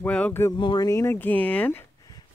Well, good morning again.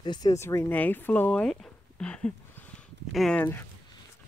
This is Rene' Floyd, and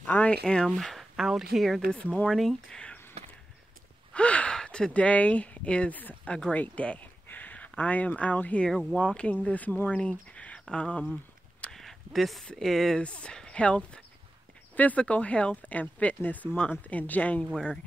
I am out here this morning. Today is a great day. I am out here walking this morning. Um, this is health, physical health, and fitness month in January,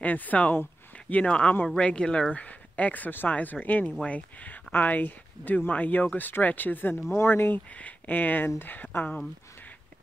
and so you know I'm a regular exerciser anyway. I do my yoga stretches in the morning and um,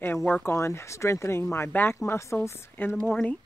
and work on strengthening my back muscles in the morning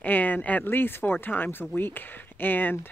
and at least four times a week and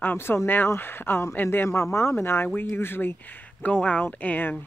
um, so now um, and then my mom and I we usually go out and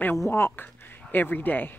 and walk every day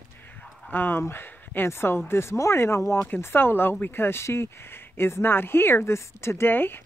um, and so this morning I'm walking solo because she is not here this today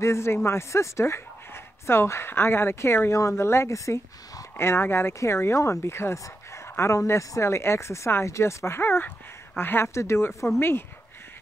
visiting my sister. So I got to carry on the legacy and I got to carry on because I don't necessarily exercise just for her. I have to do it for me.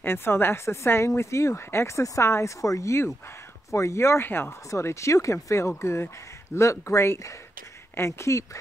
And so that's the same with you. Exercise for you, for your health, so that you can feel good, look great, and keep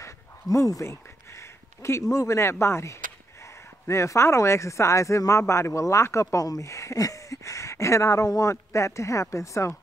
moving. Keep moving that body. Now, if I don't exercise, then my body will lock up on me. and I don't want that to happen. So,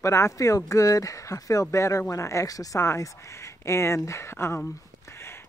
but I feel good. I feel better when I exercise. And, um,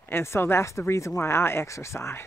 and so that's the reason why I exercise.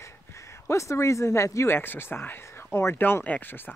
What's the reason that you exercise or don't exercise?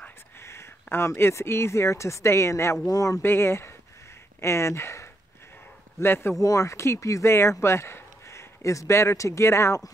Um, it's easier to stay in that warm bed and let the warmth keep you there, but it's better to get out,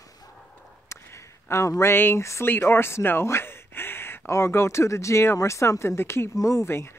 um, rain, sleet, or snow, or go to the gym or something to keep moving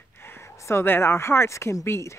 so that our hearts can beat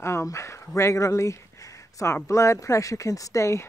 um, regularly, so our blood pressure can stay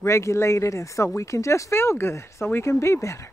regulated, and so we can just feel good, so we can be better.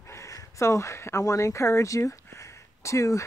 So I want to encourage you to,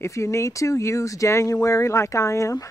if you need to, use January like I am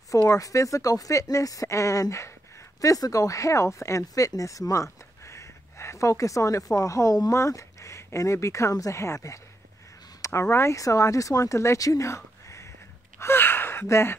for physical fitness and physical health and fitness month. Focus on it for a whole month and it becomes a habit. All right, so I just want to let you know that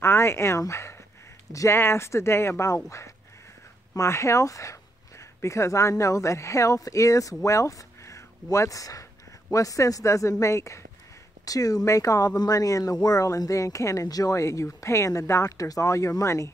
I am jazzed today about my health because I know that health is wealth. What's what sense does it make to make all the money in the world and then can't enjoy it? You're paying the doctors all your money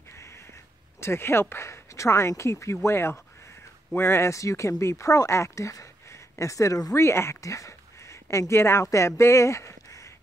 to help try and keep you well, whereas you can be proactive instead of reactive and get out that bed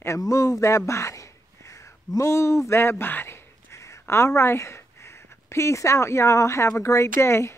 and move that body. Move that body. All right. Peace out, y'all. Have a great day.